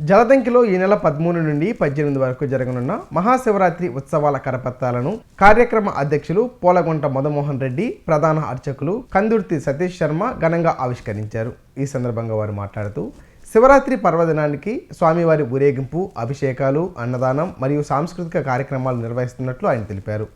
జలదంకిలో ఈ నెల పదమూడు నుండి పద్దెనిమిది వరకు జరగనున్న మహాశివరాత్రి ఉత్సవాల కరపత్రాలను కార్యక్రమ అధ్యక్షులు పోలగుంట మదమోహన్ రెడ్డి ప్రధాన అర్చకులు కందుర్తి సతీష్ శర్మ ఘనంగా ఆవిష్కరించారు. ఈ సందర్భంగా వారు మాట్లాడుతూ శివరాత్రి పర్వదినానికి స్వామివారి ఊరేగింపు అభిషేకాలు అన్నదానం మరియు సాంస్కృతిక కార్యక్రమాలు నిర్వహిస్తున్నట్లు ఆయన తెలిపారు.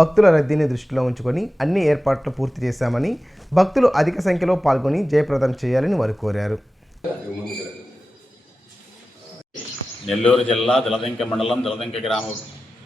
భక్తుల రద్దీని దృష్టిలో ఉంచుకొని అన్ని ఏర్పాట్లు పూర్తి చేశామని భక్తులు అధిక సంఖ్యలో పాల్గొని జయప్రదం చేయాలని వారు కోరారు. నెల్లూరు జిల్లా జలదంక మండలం జలదంక గ్రామ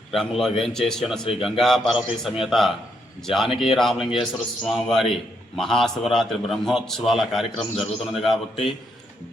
గ్రామంలో వేంచేసి ఉన్న శ్రీ గంగాపార్వతి సమేత జానకి రామలింగేశ్వర స్వామివారి మహాశివరాత్రి బ్రహ్మోత్సవాల కార్యక్రమం జరుగుతున్నది కాబట్టి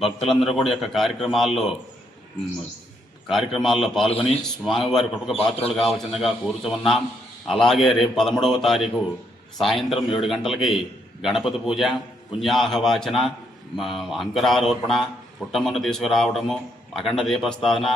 భక్తులందరూ కూడా యొక్క కార్యక్రమాల్లో కార్యక్రమాల్లో పాల్గొని స్వామివారి కృపకు పాత్రలు కావాల్సిందిగా కోరుతున్నాం అలాగే రేపు పదమూడవ తారీఖు సాయంత్రం ఏడు గంటలకి గణపతి పూజ పుణ్యాహవాచన అంకురారోపణ పుట్టమ్మను తీసుకురావడము అఖండ దీపస్థాపన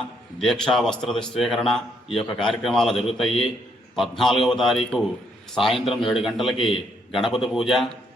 దీక్షా వస్త్ర స్వీకరణ ఈ యొక్క కార్యక్రమాలు జరుగుతాయి. పద్నాలుగవ తారీఖు సాయంత్రం ఏడు గంటలకి గణపతి పూజ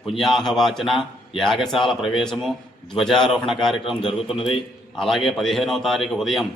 పుణ్యాహవాచన యాగశాల ప్రవేశము ధ్వజారోహణ కార్యక్రమం జరుగుతున్నది. అలాగే పదిహేనవ తారీఖు ఉదయం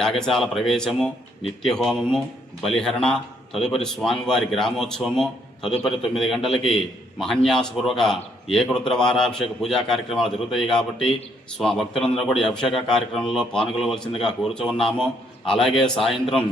యాగశాల ప్రవేశము నిత్య హోమము బలిహరణ తదుపరి స్వామివారి గ్రామోత్సవము తదుపరి తొమ్మిది గంటలకి మహన్యాసపూర్వక ఏకరుద్ర వారాభిషేక పూజా కార్యక్రమాలు జరుగుతాయి కాబట్టి స్వా భక్తులందరూ కూడా అభిషేక కార్యక్రమంలో పాల్గొనవలసిందిగా కోరుచూ ఉన్నాము. అలాగే సాయంత్రం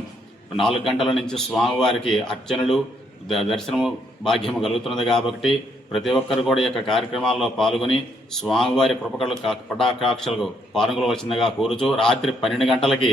నాలుగు గంటల నుంచి స్వామివారికి అర్చనలు ద- దర్శనము భాగ్యము కలుగుతున్నది కాబట్టి ప్రతి ఒక్కరు కూడా ఈ యొక్క కార్యక్రమాల్లో పాల్గొని స్వామివారి కృపకలు పటాకాక్షలకు పాల్గొనవలసిందిగా కోరుచూ రాత్రి పన్నెండు గంటలకి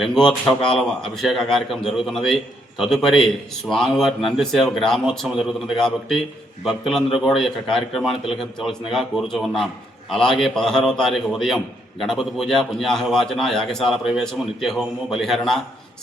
లింగోత్సవ కాలం అభిషేక కార్యక్రమం జరుగుతున్నది. తదుపరి స్వామివారి నందిసేవ గ్రామోత్సవం జరుగుతున్నది కాబట్టి భక్తులందరూ కూడా ఈ యొక్క కార్యక్రమాన్ని తిలకించవలసిందిగా కోరుచూ ఉన్నాం. అలాగే పదహారవ తారీఖు ఉదయం గణపతి పూజ పుణ్యాహవాచన యాగశాల ప్రవేశము నిత్యహోమము బలిహరణ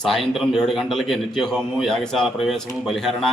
సాయంత్రం ఏడు గంటలకి నిత్యహోమము యాగశాల ప్రవేశము బలిహరణ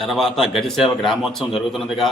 తర్వాత గజసేవ గ్రామోత్సవం జరుగుతున్నదిగా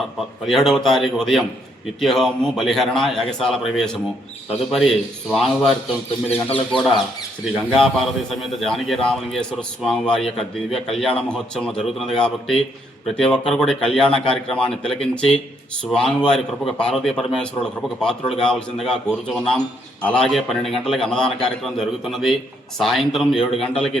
పదిహేడవ తారీఖు ఉదయం నిత్యహోమము బలిహరణ యాగశాల ప్రవేశము. తదుపరి స్వామివారి తొమ్మిది గంటలకు కూడా శ్రీ గంగాపార్వతి సమేత జానకి రామలింగేశ్వర స్వామివారి యొక్క దివ్య కళ్యాణ మహోత్సవం జరుగుతున్నది కాబట్టి ప్రతి ఒక్కరు కూడా కళ్యాణ కార్యక్రమాన్ని తిలకించి స్వామివారి కృపకు పార్వతీ పరమేశ్వరుడు కృపకు పాత్రుడు కావాల్సిందిగా కోరుతూ ఉన్నాం. అలాగే పన్నెండు గంటలకు అన్నదాన కార్యక్రమం జరుగుతున్నది. సాయంత్రం ఏడు గంటలకి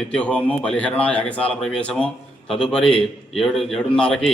నిత్యహోమము బలిహరణ యాగశాల ప్రవేశము. తదుపరి ఏడు ఏడున్నరకి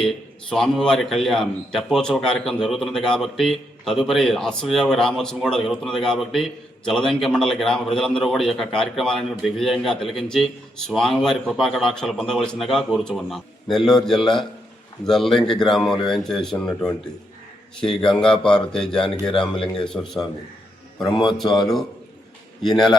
స్వామివారి కళ్యాణ్ తెప్పోత్సవ కార్యక్రమం జరుగుతున్నది కాబట్టి తదుపరి అశ్వయోగ రామోత్సవం కూడా జరుగుతున్నది కాబట్టి జలదంక మండల గ్రామ ప్రజలందరూ కూడా ఈ యొక్క కార్యక్రమాలను దిగ్విజయంగా తిలకించి స్వామివారి కృపాకటాక్షలు పొందవలసిందిగా కోరుచున్నాం. నెల్లూరు జిల్లా జల్లంకి గ్రామంలో ఏం ఉన్నటువంటి శ్రీ గంగా పార్వతి జానకి రామలింగేశ్వర స్వామి బ్రహ్మోత్సవాలు ఈ నెల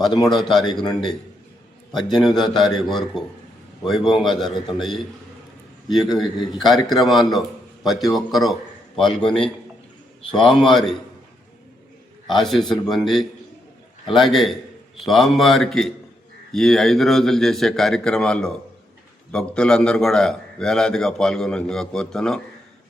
పదమూడవ తారీఖు నుండి పద్దెనిమిదవ తారీఖు వరకు వైభవంగా జరుగుతున్నాయి. ఈ కార్యక్రమాల్లో ప్రతి ఒక్కరూ పాల్గొని స్వామివారి ఆశీస్సులు పొంది అలాగే స్వామివారికి ఈ ఐదు రోజులు చేసే కార్యక్రమాల్లో భక్తులందరూ కూడా వేలాదిగా పాల్గొనేందుగా కోరుతున్నాం.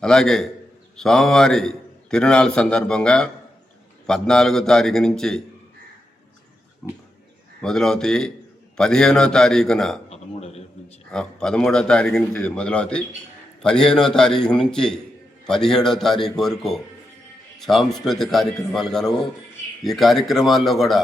అలాగే స్వామివారి తిరునాళ్ళ సందర్భంగా పద్నాలుగో తారీఖు నుంచి మొదలవుతాయి. పదిహేనో తారీఖున పదమూడు నుంచి. పదమూడో తారీఖు నుంచి మొదలవుతాయి. పదిహేనో తారీఖు నుంచి పదిహేడో తారీఖు వరకు సాంస్కృతిక కార్యక్రమాలు కలవు. ఈ కార్యక్రమాల్లో కూడా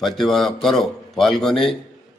ప్రతి ఒక్కరూ పాల్గొని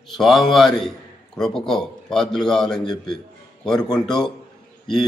స్వామివారి కృపకు పాత్రలు కావాలని చెప్పి కోరుకుంటూ ఈ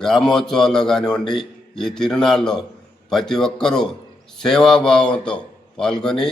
గ్రామోత్సవాల్లో కానివ్వండి ఈ తిరునాళ్ళలో ప్రతి ఒక్కరూ సేవాభావంతో పాల్గొని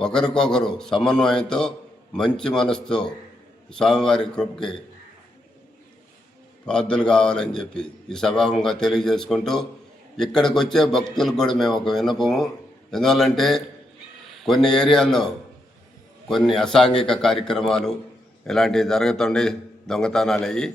ఒకరికొకరు సమన్వయంతో మంచి మనసుతో స్వామివారి కృపకి పాదులు కావాలని చెప్పి ఈ సభాముగా తెలియజేసుకుంటూ ఇక్కడికి వచ్చే భక్తులకు కూడా మేము ఒక విన్నపము. ఎందువల్లంటే కొన్ని ఏరియాల్లో కొన్ని అసాంఘిక కార్యక్రమాలు ఇలాంటివి జరుగుతుండే దొంగతనాలు అయ్యి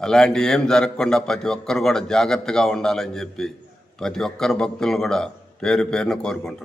అలాంటివి ఏం జరగకుండా ప్రతి ఒక్కరు కూడా జాగ్రత్తగా ఉండాలని చెప్పి ప్రతి ఒక్కరు భక్తులను కూడా పేరు పేరున కోరుకుంటున్నాను